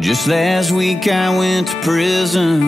Just last week I went to prison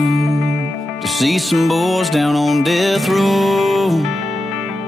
to see some boys down on death row.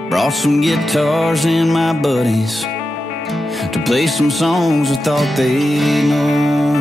Brought some guitars and my buddies to play some songs I thought they'd know.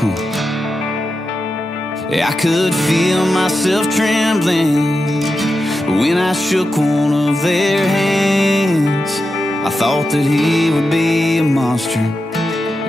Huh. I could feel myself trembling when I shook one of their hands. I thought that he would be a monster.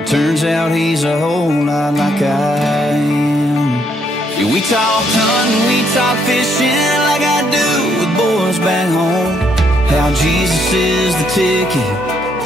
Turns out he's a whole lot like I am. Yeah, we talk hunting, we talk fishing like I do with boys back home. How Jesus is the ticket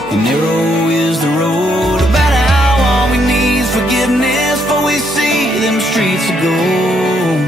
and narrow is the road. About how all we need is forgiveness before we see them streets of gold.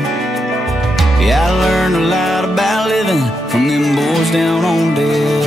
Yeah, I learned a lot about living from them boys down on death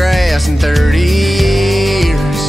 grass in 30 years.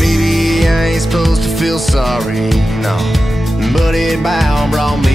Maybe I ain't supposed to feel sorry, no. But it bow brought me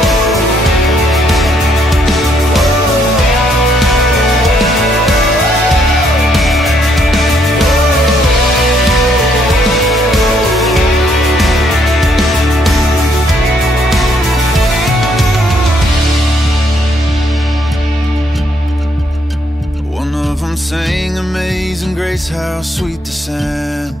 sang Amazing Grace, how sweet the sound.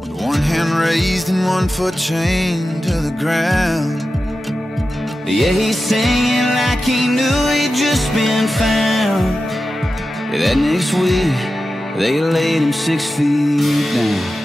With one hand raised and one foot chained to the ground. Yeah, he's singing like he knew he'd just been found. That next week, they laid him six feet down.